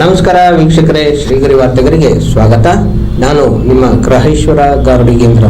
ನಮಸ್ಕಾರ ವೀಕ್ಷಕರೇ, ಶ್ರೀಗರಿ ವಾರ್ತೆಗರಿಗೆ ಸ್ವಾಗತ. ನಾನು ನಿಮ್ಮ ಗ್ರಹೇಶ್ವರ ಗಾರುಡಿಗೇಂದ್ರ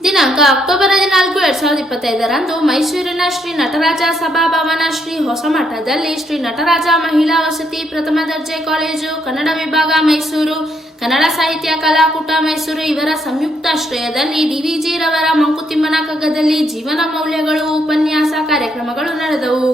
ದಿನಾಂಕ ಅಕ್ಟೋಬರ್ ಹದಿನಾಲ್ಕು, ಎರಡ್ ಸಾವಿರದ ಇಪ್ಪತ್ತೈದರಂದು ಮೈಸೂರಿನ ಶ್ರೀ ನಟರಾಜ ಸಭಾಭವನ ಶ್ರೀ ಹೊಸಮಠದಲ್ಲಿ ಶ್ರೀ ನಟರಾಜ ಮಹಿಳಾ ವಸತಿ ಪ್ರಥಮ ದರ್ಜೆ ಕಾಲೇಜು, ಕನ್ನಡ ವಿಭಾಗ ಮೈಸೂರು, ಕನ್ನಡ ಸಾಹಿತ್ಯ ಕಲಾಕೂಟ ಮೈಸೂರು ಇವರ ಸಂಯುಕ್ತಾಶ್ರಯದಲ್ಲಿ ಡಿವಿಜಿ ರವರ ಮಂಕುತಿಮ್ಮನ ಕಗ್ಗದಲ್ಲಿ ಜೀವನ ಮೌಲ್ಯಗಳು, ಉಪನ್ಯಾಸ ಕಾರ್ಯಕ್ರಮಗಳು ನಡೆದವು.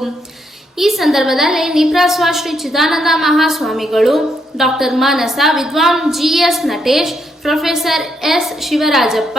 ಈ ಸಂದರ್ಭದಲ್ಲಿ ನಿಪ್ರಾಸ್ವ ಶ್ರೀ ಚಿದಾನಂದ ಮಹಾಸ್ವಾಮಿಗಳು ಡಾಕ್ಟರ್ ಮಾನಸ, ವಿದ್ವಾನ್ GS Natesh, professor S Shivarajappa,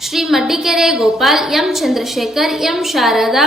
Shri Maddikere Gopal, M Chandrashekhar, M Sharada,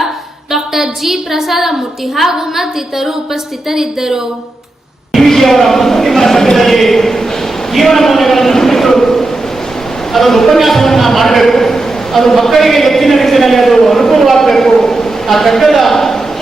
doctor G Prasada Murthy ಹಾಗೂ ಮತ್ತಿತರು ಉಪಸ್ಥಿತರಿದ್ದರು. ಮಾಡಬೇಕು. ಅದು ಮಕ್ಕಳಿಗೆ ಹೆಚ್ಚಿನ ರೀತಿಯಲ್ಲಿ ಅದು ಅನುಕೂಲವಾಗಬೇಕು. ಆ ಕಟ್ಟಡ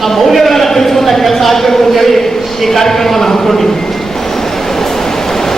ಆ ಮೌಲ್ಯಗಳನ್ನು ತಿಳಿಸುವಂತ ಕೆಲಸ ಆಗಬೇಕು ಅಂತೇಳಿ ಈ ಕಾರ್ಯಕ್ರಮವನ್ನು ಹಮ್ಮಿಕೊಂಡಿದ್ವಿ.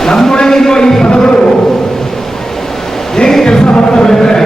ನಮ್ಮೊಳಗಿರುವ ಈ ಪದಗಳು ಹೇಗೆ ಕೆಲಸ ಮಾಡ್ತವೆ ಅಂದ್ರೆ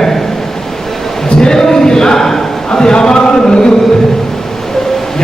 ಜೇನು ಇಲ್ಲ ಅದು ಯಾವಾಗಲೂ ಮಲಗಿರುತ್ತದೆ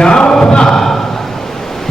ಯಾವ ಪದ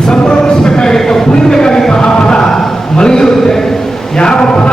ಸಂಪ್ರದಿಸಬೇಕಾಗಿತ್ತು ಕುಳಿಬೇಕಾಗಿತ್ತು ಆ ಪದ ಮಲಗಿರುತ್ತೆ. ಯಾವ ಪದ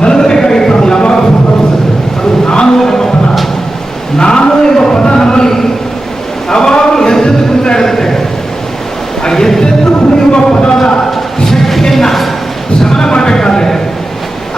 ಮಲಗಬೇಕಾಗಿತ್ತು, ಅದು ಯಾವಾಗಲೂ ಸಂಪ್ರದಿಸುತ್ತೆ. ಅದು ನಾನು ಎಂಬ ಪದ. ನಾನು ಎಂಬ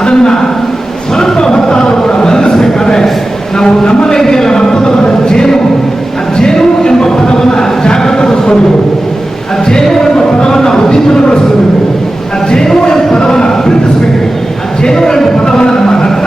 ಅದನ್ನ ಸ್ವಲ್ಪ ಹೊತ್ತಾದರೂ ಕೂಡ ಬಂಧಿಸಬೇಕಾದ್ರೆ ನಾವು ನಮ್ಮಲ್ಲೇ ಇದೆಯಲ್ಲ ಮತ್ತೊಂದು ಪದ ಜೇನು. ಆ ಜೇನು ಎಂಬ ಪದವನ್ನ ಜಾಗೃತಗೊಳಿಸಬೇಕು ಆ ಜೇನು ಎಂಬ ಪದವನ್ನ ಉದ್ದೀಪನಗೊಳಿಸಬೇಕು ಆ ಜೇನು ಎಂಬ ಪದವನ್ನ ಅಭಿವೃದ್ಧಿಸಬೇಕು ಆ ಜೇನು ಎಂಬ ಪದವನ್ನ ನಮ್ಮ ರಕ್ತ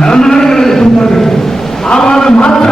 ನರನಾಡಿಗಳಲ್ಲಿ ತುಂಬಬೇಕು ಆವಾಗ ಮಾತ್ರ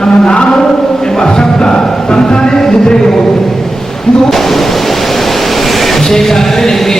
ನಮ್ಮ ನಾನು ಎಂಬ ಶಬ್ದ ತಂತಾನೇ ನಿದ್ರೆಗೆ ಹೋಗುತ್ತೆ. ಇದು ವಿಶೇಷ ಅಂದರೆ ನಿಮಗೆ